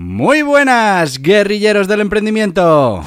Muy buenas, guerrilleros del emprendimiento.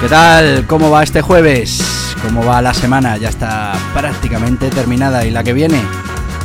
¿Qué tal? ¿Cómo va este jueves? ¿Cómo va la semana? Ya está prácticamente terminada y la que viene,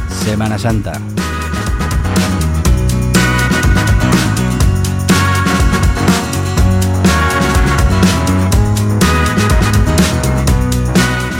Semana Santa.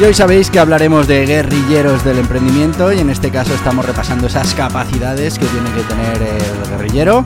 Y hoy sabéis que hablaremos de guerrilleros del emprendimiento y en este caso estamos repasando esas capacidades que tiene que tener el guerrillero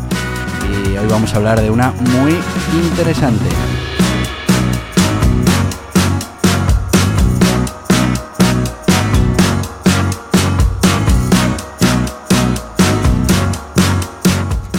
y hoy vamos a hablar de una muy interesante.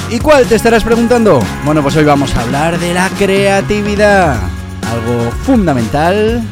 ¿Y cuál te estarás preguntando? Bueno, pues hoy vamos a hablar de la creatividad, algo fundamental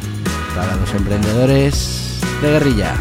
para los emprendedores de guerrilla.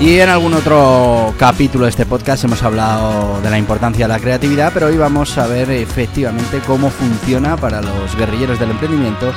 Y en algún otro capítulo de este podcast hemos hablado de la importancia de la creatividad, pero hoy vamos a ver efectivamente cómo funciona para los guerrilleros del emprendimiento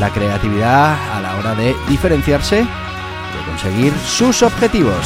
la creatividad a la hora de diferenciarse y de conseguir sus objetivos.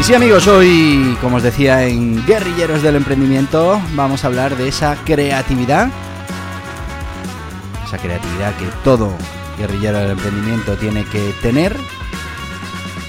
Y sí amigos, hoy, como os decía en Guerrilleros del Emprendimiento, vamos a hablar de esa creatividad. Esa creatividad que todo guerrillero del emprendimiento tiene que tener.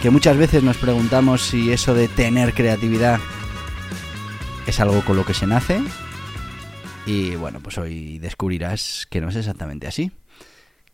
Que muchas veces nos preguntamos si eso de tener creatividad es algo con lo que se nace. Y bueno, pues hoy descubrirás que no es exactamente así.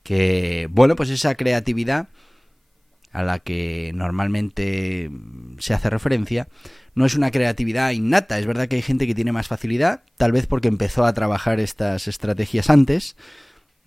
Que, bueno, pues esa creatividad a la que normalmente se hace referencia, no es una creatividad innata. Es verdad que hay gente que tiene más facilidad, tal vez porque empezó a trabajar estas estrategias antes.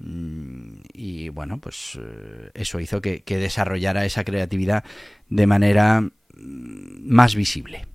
Mm, y bueno, pues eh, eso hizo que, desarrollara esa creatividad de manera mm, más visible.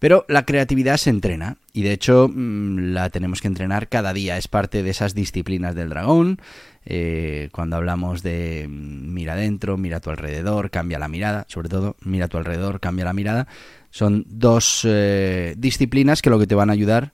Pero la creatividad se entrena y de hecho mm, la tenemos que entrenar cada día. Es parte de esas disciplinas del dragón. Eh, cuando hablamos de mira adentro, mira a tu alrededor, cambia la mirada, sobre todo mira a tu alrededor, cambia la mirada. Son dos eh, disciplinas que lo que te van a ayudar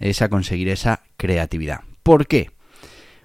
es a conseguir esa creatividad. ¿Por qué?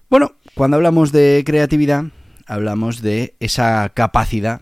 Bueno, cuando hablamos de creatividad, hablamos de esa capacidad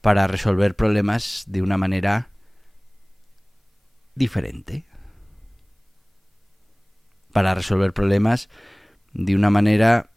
para resolver problemas de una manera diferente. Para resolver problemas de una manera mm,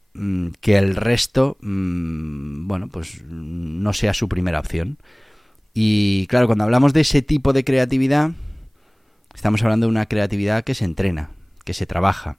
que el resto, mm, bueno, pues no sea su primera opción. Y claro, cuando hablamos de ese tipo de creatividad, estamos hablando de una creatividad que se entrena, que se trabaja,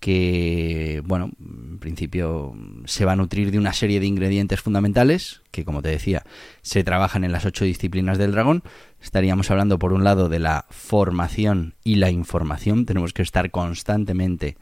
que, bueno, en principio se va a nutrir de una serie de ingredientes fundamentales, que como te decía, se trabajan en las ocho disciplinas del dragón. Estaríamos hablando, por un lado, de la formación y la información. Tenemos que estar constantemente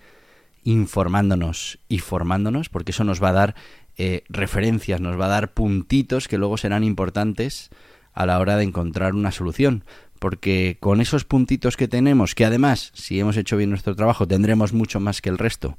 informándonos y formándonos, porque eso nos va a dar eh, referencias, nos va a dar puntitos que luego serán importantes a la hora de encontrar una solución porque con esos puntitos que tenemos, que además, si hemos hecho bien nuestro trabajo, tendremos mucho más que el resto,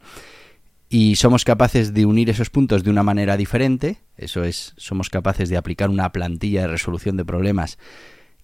y somos capaces de unir esos puntos de una manera diferente, eso es, somos capaces de aplicar una plantilla de resolución de problemas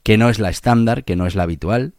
que no es la estándar, que no es la habitual.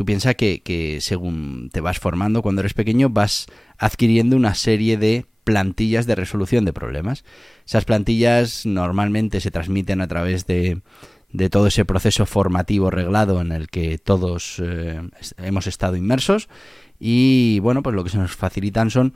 Tú piensas que, que según te vas formando cuando eres pequeño, vas adquiriendo una serie de plantillas de resolución de problemas. Esas plantillas normalmente se transmiten a través de de todo ese proceso formativo reglado en el que todos eh, hemos estado inmersos y bueno, pues lo que se nos facilitan son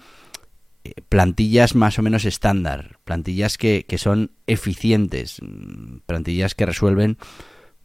eh, plantillas más o menos estándar, plantillas que, que son eficientes, mm, plantillas que resuelven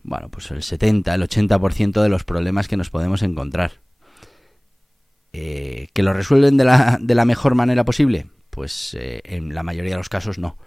bueno, pues el 70, el 80% de los problemas que nos podemos encontrar. Eh, ¿Que lo resuelven de la, de la, mejor manera posible? Pues en la mayoría de los casos no.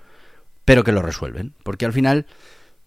Pero que lo resuelven. Porque al final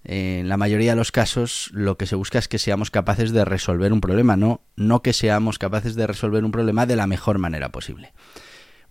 en la mayoría de los casos lo que se busca es que seamos capaces de resolver un problema, no, no que seamos capaces de resolver un problema de la mejor manera posible.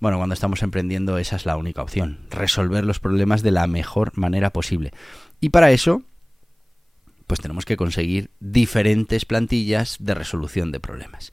Bueno, cuando estamos emprendiendo esa es la única opción, resolver los problemas de la mejor manera posible. Y para eso, pues tenemos que conseguir diferentes plantillas de resolución de problemas.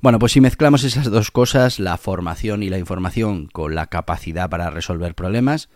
Bueno, pues si mezclamos esas dos cosas, la formación y la información, con la capacidad para resolver problemas,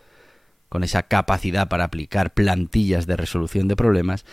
con esa capacidad para aplicar plantillas de resolución de problemas,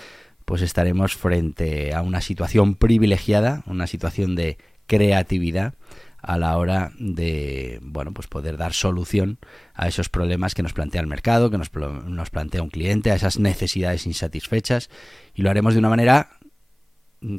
pues estaremos frente a una situación privilegiada, una situación de creatividad a la hora de bueno pues poder dar solución a esos problemas que nos plantea el mercado, que nos, nos plantea un cliente, a esas necesidades insatisfechas y lo haremos de una manera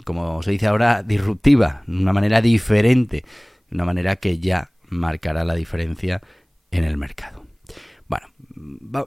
como se dice ahora disruptiva, una manera diferente, una manera que ya marcará la diferencia en el mercado. Bueno,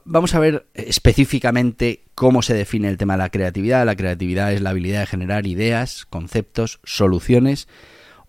vamos a ver específicamente cómo se define el tema de la creatividad. La creatividad es la habilidad de generar ideas, conceptos, soluciones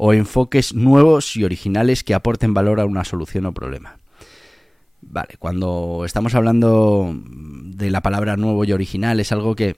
o enfoques nuevos y originales que aporten valor a una solución o problema. Vale, cuando estamos hablando de la palabra nuevo y original es algo que,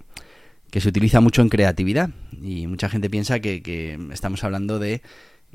se utiliza mucho en creatividad y mucha gente piensa que, estamos hablando de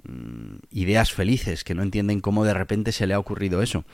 mm, ideas felices, que no entienden cómo de repente se le ha ocurrido eso.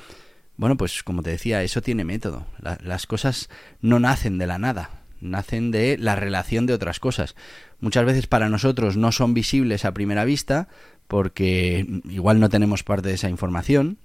Bueno, pues como te decía, eso tiene método. las cosas no nacen de la nada, nacen de la relación de otras cosas. Muchas veces para nosotros no son visibles a primera vista porque igual no tenemos parte de esa información.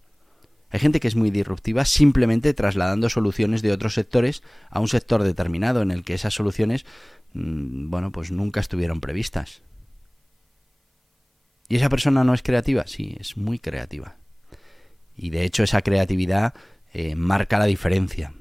Hay gente que es muy disruptiva simplemente trasladando soluciones de otros sectores a un sector determinado en el que esas soluciones, mm, bueno, pues nunca estuvieron previstas. ¿Y esa persona no es creativa? Sí, es muy creativa. Y de hecho esa creatividad eh, marca la diferencia.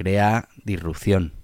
Crea disrupción.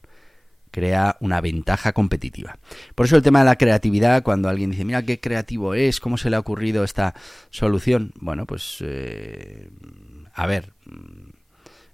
Crea una ventaja competitiva. Por eso el tema de la creatividad, cuando alguien dice, mira qué creativo es, cómo se le ha ocurrido esta solución. Bueno, pues eh, a ver, mm,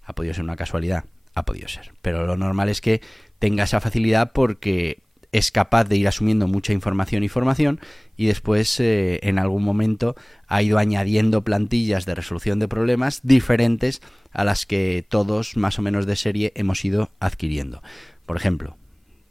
ha podido ser una casualidad, ha podido ser. Pero lo normal es que tenga esa facilidad porque es capaz de ir asumiendo mucha información y formación y después eh, en algún momento ha ido añadiendo plantillas de resolución de problemas diferentes a las que todos más o menos de serie hemos ido adquiriendo. Por ejemplo,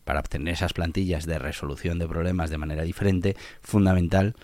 para obtener esas plantillas de resolución de problemas de manera diferente, fundamental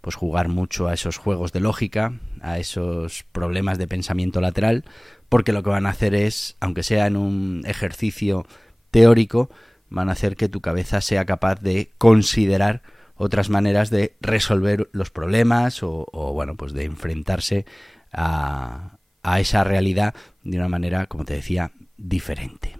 pues jugar mucho a esos juegos de lógica, a esos problemas de pensamiento lateral, porque lo que van a hacer es, aunque sea en un ejercicio teórico, van a hacer que tu cabeza sea capaz de considerar otras maneras de resolver los problemas o, bueno, pues de enfrentarse a, a esa realidad de una manera, como te decía, diferente.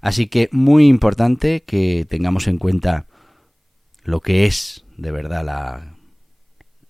Así que muy importante que tengamos en cuenta lo que es de verdad la,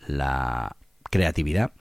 la creatividad.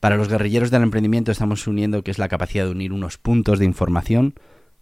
Para los guerrilleros del emprendimiento estamos uniendo que es la capacidad de unir unos puntos de información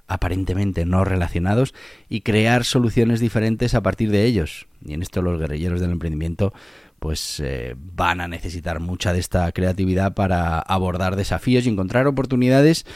aparentemente no relacionados y crear soluciones diferentes a partir de ellos. Y en esto los guerrilleros del emprendimiento pues eh, van a necesitar mucha de esta creatividad para abordar desafíos y encontrar oportunidades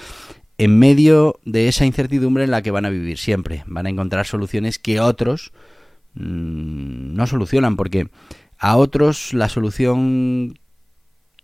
en medio de esa incertidumbre en la que van a vivir siempre. Van a encontrar soluciones que otros mmm, no solucionan porque a otros la solución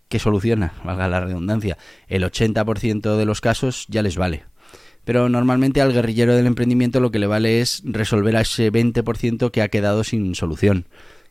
que soluciona, valga la redundancia, el 80% de los casos ya les vale pero normalmente al guerrillero del emprendimiento lo que le vale es resolver a ese 20% que ha quedado sin solución.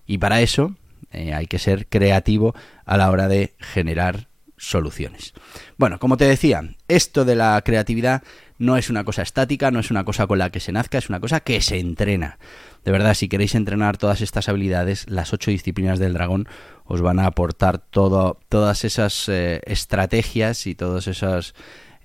Y para eso eh, hay que ser creativo a la hora de generar soluciones. Bueno, como te decía, esto de la creatividad no es una cosa estática, no es una cosa con la que se nazca, es una cosa que se entrena. De verdad, si queréis entrenar todas estas habilidades, las ocho disciplinas del dragón os van a aportar todo, todas esas eh, estrategias y todos esos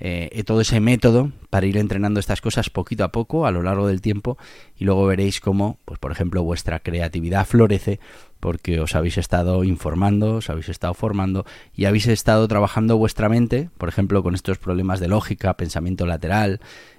eh, todo ese método para ir entrenando estas cosas poquito a poco a lo largo del tiempo y luego veréis cómo, pues por ejemplo, vuestra creatividad florece porque os habéis estado informando, os habéis estado formando y habéis estado trabajando vuestra mente, por ejemplo, con estos problemas de lógica, pensamiento lateral,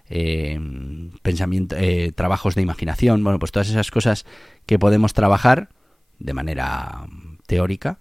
eh, pensamiento, eh, trabajos de imaginación, bueno, pues todas esas cosas que podemos trabajar de manera teórica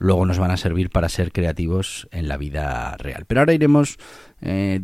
luego nos van a servir para ser creativos en la vida real. Pero ahora iremos eh,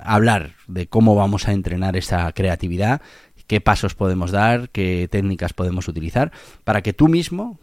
a hablar de cómo vamos a entrenar esa creatividad, qué pasos podemos dar, qué técnicas podemos utilizar, para que tú mismo,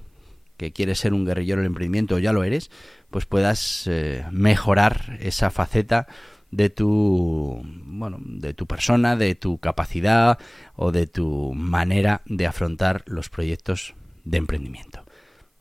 que quieres ser un guerrillero del emprendimiento o ya lo eres, pues puedas eh, mejorar esa faceta de tu bueno de tu persona de tu capacidad o de tu manera de afrontar los proyectos de emprendimiento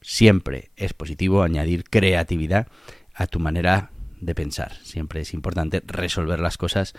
siempre es positivo añadir creatividad a tu manera de pensar. Siempre es importante resolver las cosas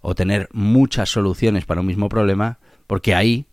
o tener muchas soluciones para un mismo problema, porque ahí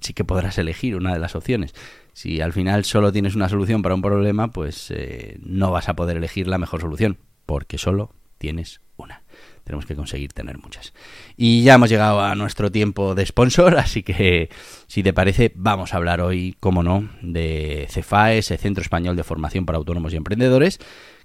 sí que podrás elegir una de las opciones. Si al final solo tienes una solución para un problema, pues eh, no vas a poder elegir la mejor solución, porque solo tienes una. Tenemos que conseguir tener muchas. Y ya hemos llegado a nuestro tiempo de sponsor, así que si te parece, vamos a hablar hoy, como no, de CEFAE, ese Centro Español de Formación para Autónomos y Emprendedores,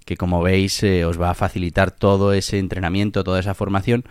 que como veis eh, os va a facilitar todo ese entrenamiento, toda esa formación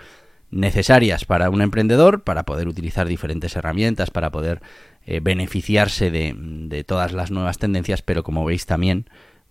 necesarias para un emprendedor, para poder utilizar diferentes herramientas, para poder eh, beneficiarse de, de todas las nuevas tendencias, pero como veis también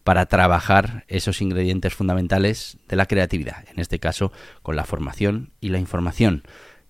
para trabajar esos ingredientes fundamentales de la creatividad, en este caso con la formación y la información.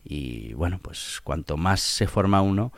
Y bueno, pues cuanto más se forma uno,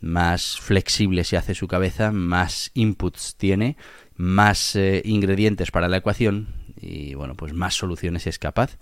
más flexible se hace su cabeza, más inputs tiene, más eh, ingredientes para la ecuación y bueno, pues más soluciones es capaz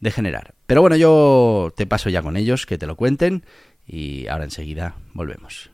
de generar. Pero bueno, yo te paso ya con ellos, que te lo cuenten y ahora enseguida volvemos.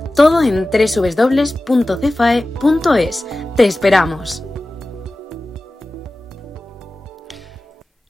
todo en www.cefae.es. ¡Te esperamos!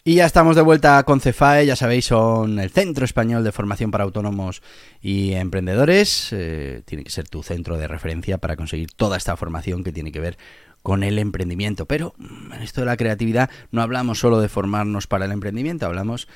Y ya estamos de vuelta con Cefae, ya sabéis, son el Centro Español de Formación para Autónomos y Emprendedores. Eh, tiene que ser tu centro de referencia para conseguir toda esta formación que tiene que ver con el emprendimiento. Pero mm, en esto de la creatividad no hablamos solo de formarnos para el emprendimiento, hablamos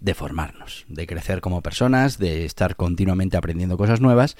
de formarnos, de crecer como personas, de estar continuamente aprendiendo cosas nuevas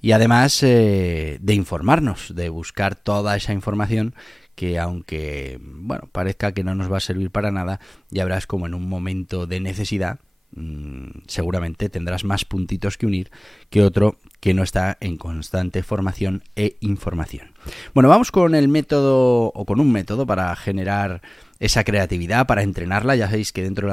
y además eh, de informarnos, de buscar toda esa información que aunque bueno parezca que no nos va a servir para nada, ya verás como en un momento de necesidad mm, seguramente tendrás más puntitos que unir que otro que no está en constante formación e información. Bueno, vamos con el método o con un método para generar esa creatividad, para entrenarla. Ya sabéis que dentro de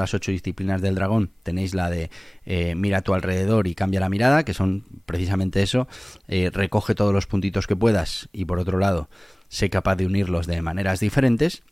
las ocho disciplinas del dragón tenéis la de eh, mira a tu alrededor y cambia la mirada, que son precisamente eso. Eh, recoge todos los puntitos que puedas y por otro lado, sé capaz de unirlos de maneras diferentes.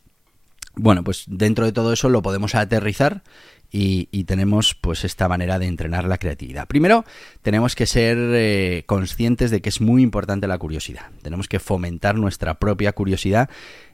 Bueno, pues dentro de todo eso lo podemos aterrizar y, tenemos pues esta manera de entrenar la creatividad. Primero, tenemos que ser eh, conscientes de que es muy importante la curiosidad. Tenemos que fomentar nuestra propia curiosidad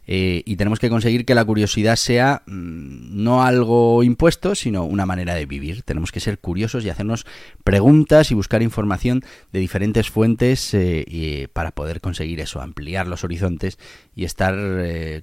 eh, y tenemos que conseguir que la curiosidad sea mm, no algo impuesto, sino una manera de vivir. Tenemos que ser curiosos y hacernos preguntas y buscar información de diferentes fuentes eh, para poder conseguir eso, ampliar los horizontes y estar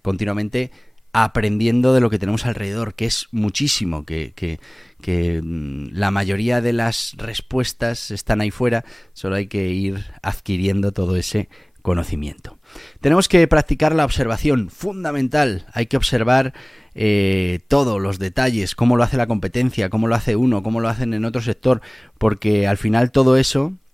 continuamente aprendiendo de lo que tenemos alrededor, que es muchísimo, que, que, mm, la mayoría de las respuestas están ahí fuera, solo hay que ir adquiriendo todo ese conocimiento. Tenemos que practicar la observación, fundamental, hay que observar eh, todos los detalles, cómo lo hace la competencia, cómo lo hace uno, cómo lo hacen en otro sector, porque al final todo eso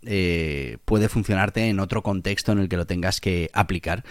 eh, puede funcionarte en otro contexto en el que lo tengas que aplicar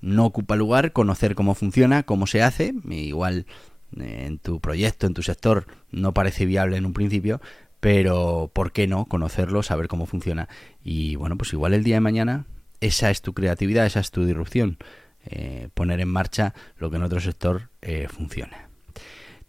no ocupa lugar conocer cómo funciona, cómo se hace, igual eh, en tu proyecto, en tu sector, no parece viable en un principio, pero ¿por qué no conocerlo, saber cómo funciona? Y bueno, pues igual el día de mañana esa es tu creatividad, esa es tu disrupción, eh, poner en marcha lo que en otro sector eh, funciona.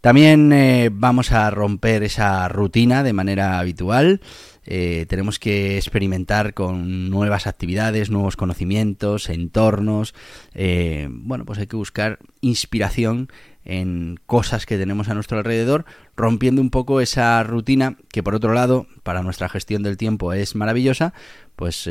También eh, vamos a romper esa rutina de manera habitual. Eh, tenemos que experimentar con nuevas actividades, nuevos conocimientos, entornos. Eh, bueno, pues hay que buscar inspiración en cosas que tenemos a nuestro alrededor, rompiendo un poco esa rutina que por otro lado, para nuestra gestión del tiempo es maravillosa, pues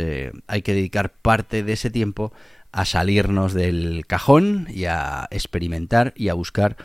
hay que dedicar parte de ese tiempo a salirnos del cajón y a experimentar y a buscar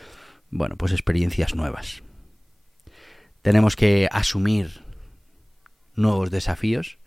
bueno, pues experiencias nuevas. Tenemos que asumir nuevos desafíos.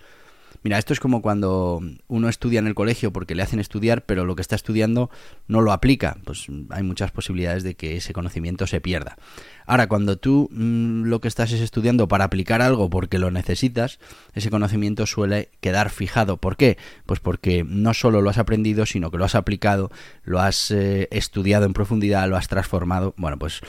Mira, esto es como cuando uno estudia en el colegio porque le hacen estudiar, pero lo que está estudiando no lo aplica. Pues hay muchas posibilidades de que ese conocimiento se pierda. Ahora, cuando tú mm, lo que estás es estudiando para aplicar algo porque lo necesitas, ese conocimiento suele quedar fijado. ¿Por qué? Pues porque no solo lo has aprendido, sino que lo has aplicado, lo has eh, estudiado en profundidad, lo has transformado. Bueno, pues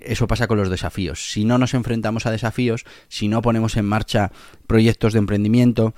eso pasa con los desafíos. Si no nos enfrentamos a desafíos, si no ponemos en marcha proyectos de emprendimiento,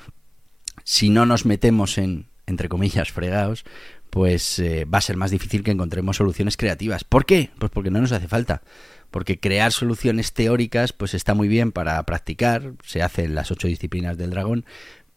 si no nos metemos en, entre comillas, fregados, pues eh, va a ser más difícil que encontremos soluciones creativas. ¿Por qué? Pues porque no nos hace falta. Porque crear soluciones teóricas, pues está muy bien para practicar, se hace en las ocho disciplinas del dragón,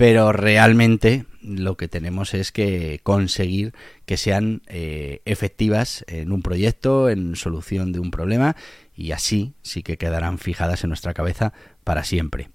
pero realmente lo que tenemos es que conseguir que sean eh, efectivas en un proyecto, en solución de un problema y así sí que quedarán fijadas en nuestra cabeza para siempre.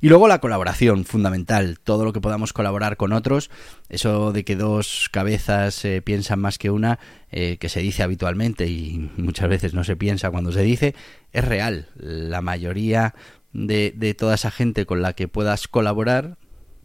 Y luego la colaboración, fundamental, todo lo que podamos colaborar con otros, eso de que dos cabezas eh, piensan más que una, eh, que se dice habitualmente y muchas veces no se piensa cuando se dice, es real. La mayoría de, de toda esa gente con la que puedas colaborar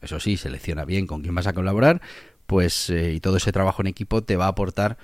eso sí, selecciona bien con quién vas a colaborar, pues eh, y todo ese trabajo en equipo te va a aportar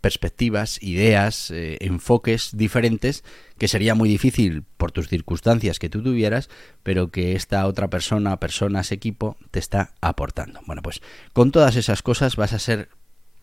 perspectivas, ideas, eh, enfoques diferentes que sería muy difícil por tus circunstancias que tú tuvieras, pero que esta otra persona, personas, equipo te está aportando. Bueno, pues con todas esas cosas vas a ser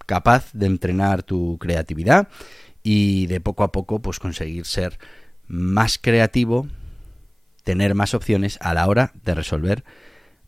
capaz de entrenar tu creatividad y de poco a poco pues conseguir ser más creativo, tener más opciones a la hora de resolver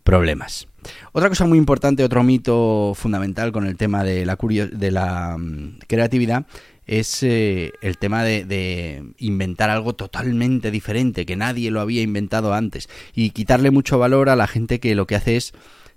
problemas. Otra cosa muy importante, otro mito fundamental con el tema de la, de la mm, creatividad es eh, el tema de, inventar algo totalmente diferente, que nadie lo había inventado antes, y quitarle mucho valor a la gente que lo que hace es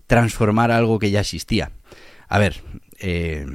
transformar algo que ya existía. A ver, eh,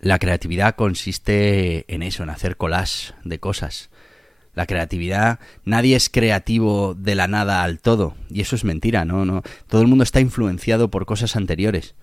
la creatividad consiste en eso, en hacer collage de cosas la creatividad, nadie es creativo de la nada al todo, y eso es mentira, ¿no? no todo el mundo está influenciado por cosas anteriores.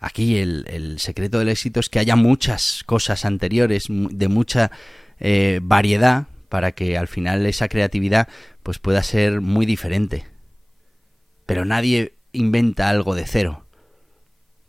Aquí el, secreto del éxito es que haya muchas cosas anteriores, de mucha eh, variedad, para que al final esa creatividad pues pueda ser muy diferente. Pero nadie inventa algo de cero.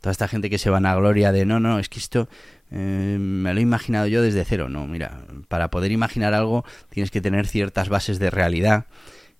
Toda esta gente que se van a gloria de no, no, es que esto eh, me lo he imaginado yo desde cero. No, mira, para poder imaginar algo tienes que tener ciertas bases de realidad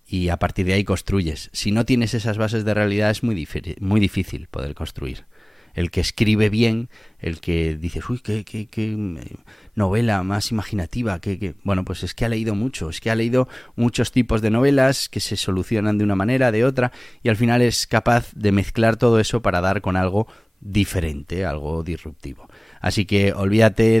y a partir de ahí construyes. Si no tienes esas bases de realidad es muy, muy difícil poder construir. El que escribe bien, el que dices, uy, qué, qué, qué eh, novela más imaginativa, que, bueno, pues es que ha leído mucho, es que ha leído muchos tipos de novelas que se solucionan de una manera, de otra, y al final es capaz de mezclar todo eso para dar con algo diferente, algo disruptivo. Así que olvídate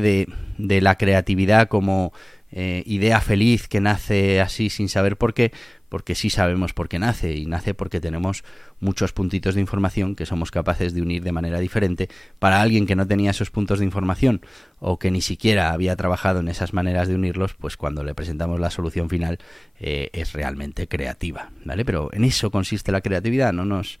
de, de la creatividad como eh, idea feliz que nace así sin saber por qué, porque sí sabemos por qué nace y nace porque tenemos muchos puntitos de información que somos capaces de unir de manera diferente para alguien que no tenía esos puntos de información o que ni siquiera había trabajado en esas maneras de unirlos, pues cuando le presentamos la solución final eh, es realmente creativa, ¿vale? Pero en eso consiste la creatividad, no nos,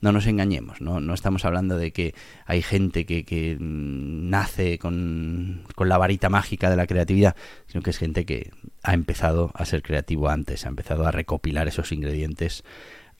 no nos engañemos, ¿no? no estamos hablando de que hay gente que, que mm, nace con, con la varita mágica de la creatividad, sino que es gente que ha empezado a ser creativo antes, ha empezado a recopilar esos ingredientes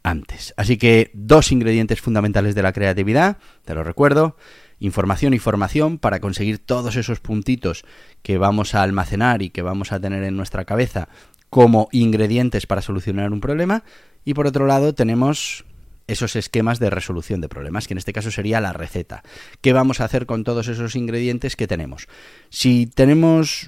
antes. Así que dos ingredientes fundamentales de la creatividad, te lo recuerdo, información y formación para conseguir todos esos puntitos que vamos a almacenar y que vamos a tener en nuestra cabeza como ingredientes para solucionar un problema. Y por otro lado tenemos esos esquemas de resolución de problemas, que en este caso sería la receta. ¿Qué vamos a hacer con todos esos ingredientes que tenemos? Si tenemos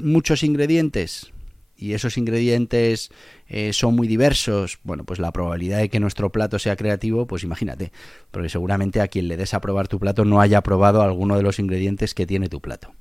muchos ingredientes, y esos ingredientes eh, son muy diversos, bueno, pues la probabilidad de que nuestro plato sea creativo, pues imagínate, porque seguramente a quien le des a probar tu plato no haya probado alguno de los ingredientes que tiene tu plato.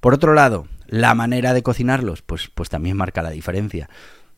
Por otro lado, la manera de cocinarlos, pues, pues también marca la diferencia.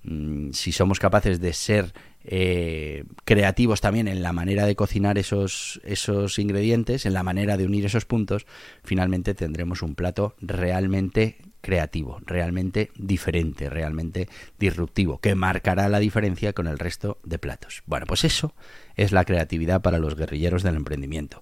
Mm, si somos capaces de ser eh, creativos también en la manera de cocinar esos, esos ingredientes, en la manera de unir esos puntos, finalmente tendremos un plato realmente creativo, realmente diferente, realmente disruptivo, que marcará la diferencia con el resto de platos. Bueno, pues eso es la creatividad para los guerrilleros del emprendimiento.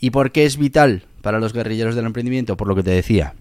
¿Y por qué es vital para los guerrilleros del emprendimiento? Por lo que te decía,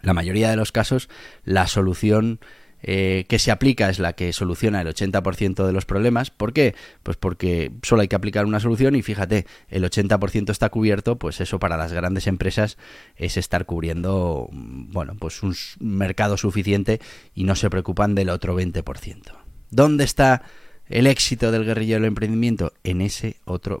la mayoría de los casos la solución eh, que se aplica es la que soluciona el 80% de los problemas. ¿Por qué? Pues porque solo hay que aplicar una solución y fíjate, el 80% está cubierto, pues eso para las grandes empresas es estar cubriendo, bueno, pues un mercado suficiente y no se preocupan del otro 20%. ¿Dónde está el éxito del guerrillero del emprendimiento? En ese otro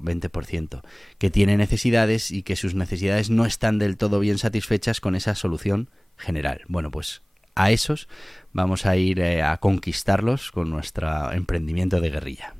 20%, que tiene necesidades y que sus necesidades no están del todo bien satisfechas con esa solución general. Bueno, pues a esos vamos a ir eh, a conquistarlos con nuestro emprendimiento de guerrilla.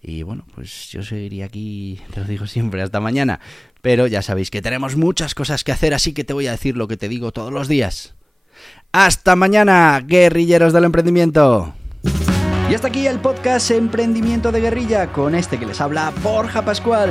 Y bueno, pues yo seguiría aquí, te lo digo siempre, hasta mañana. Pero ya sabéis que tenemos muchas cosas que hacer, así que te voy a decir lo que te digo todos los días. Hasta mañana, guerrilleros del emprendimiento. Y hasta aquí el podcast Emprendimiento de Guerrilla con este que les habla Borja Pascual.